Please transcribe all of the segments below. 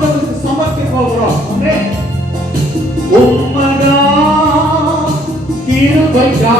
ஆண்டவருக்கு சமர்ப்பிக்க போகிறோம். உண்மைதா கிருபைதா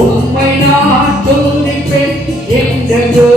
உண்மை நான் துதிப்பேன் என்றதோ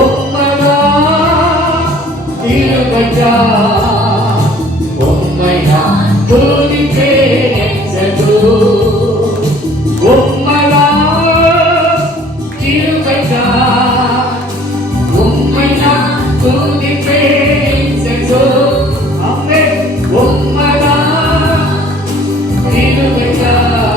உண்மைதா கிருபைதா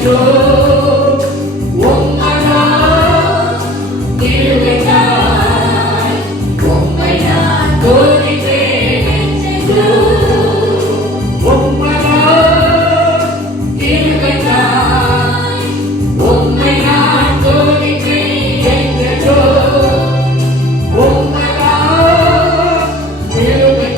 rejoice.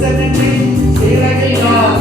சென்று சிறகையாக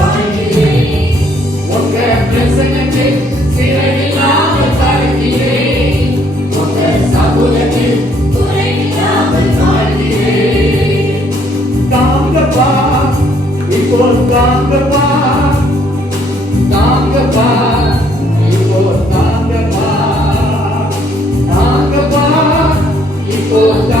我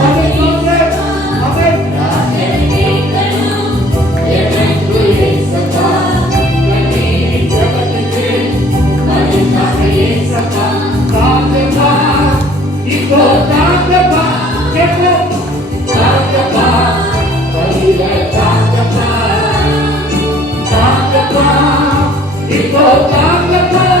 Hallelujah.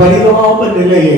பரிதாப நிலையை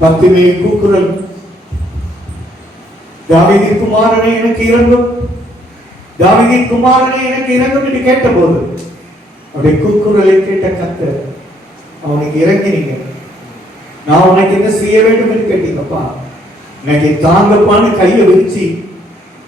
பக்திமே கூக்குரல் தாவீதின் குமாரனே எனக்கு இறங்கும் தாவீதின் குமாரனே எனக்கு இறங்கும் என்று கேட்டபோது அவருடைய கூக்குரலை கேட்ட கத்த அவனுக்கு இறங்கினீங்க நான் உனக்கு என்ன செய்ய வேண்டும் என்று கேட்டீங்கப்பா எனக்கு தாங்கப்பான்னு கையை விரிச்சு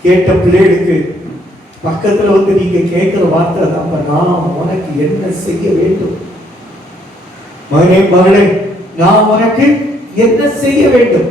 கேட்ட பிள்ளைகளுக்கு பக்கத்துல வந்து நீங்க கேட்கிற வார்த்தை தான் நான் உனக்கு என்ன செய்ய வேண்டும் மகனே மகளே நான் உனக்கு என்ன செய்ய வேண்டும்?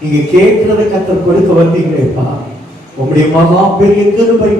நீங்க கேட்கிறத கத்தர் கொடுக்க வந்தீங்களேப்பா. உங்களுடைய மகா பெரிய கிருபை.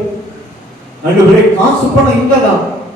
அன்றுவரே காசு பணம் இல்லதா?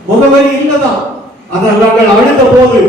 முகவரி இல்லதா? ஆனால் நாங்கள் அழுத போது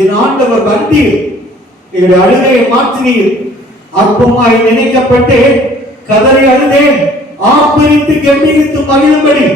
என் ஆண்டவர் வந்தீர் எங்களுடைய அழுகையை மாற்றினீர். அற்பமாய் நினைக்கப்பட்டு கதறி அழுதேன். ஆப்பிரித்து கெம்பீரித்து மகிழும்படி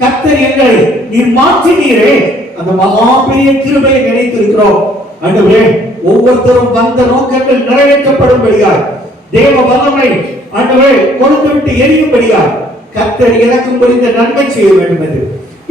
கத்தர் எங்களை நீர் மாற்றினீரே. அந்த மகாபெரிய கிருபையை நினைத்திருக்கிறோம். ஆண்டவரே ஒவ்வொருத்தரும் வந்த நோக்கங்கள் நிறைவேற்றப்படும்படியாய் தேவ வல்லமை ஆண்டவரே கொடுத்து விட்டு எரியும்படியாய் கத்தர் இறக்கும் புரிந்த நன்மை செய்ய வேண்டும் என்று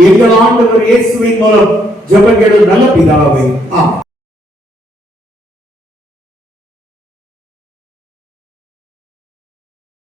எங்கள் ஆண்டவர் இயேசுவின் மூலம் ஜெபங்களும் நல்ல பிதாவை ஆம்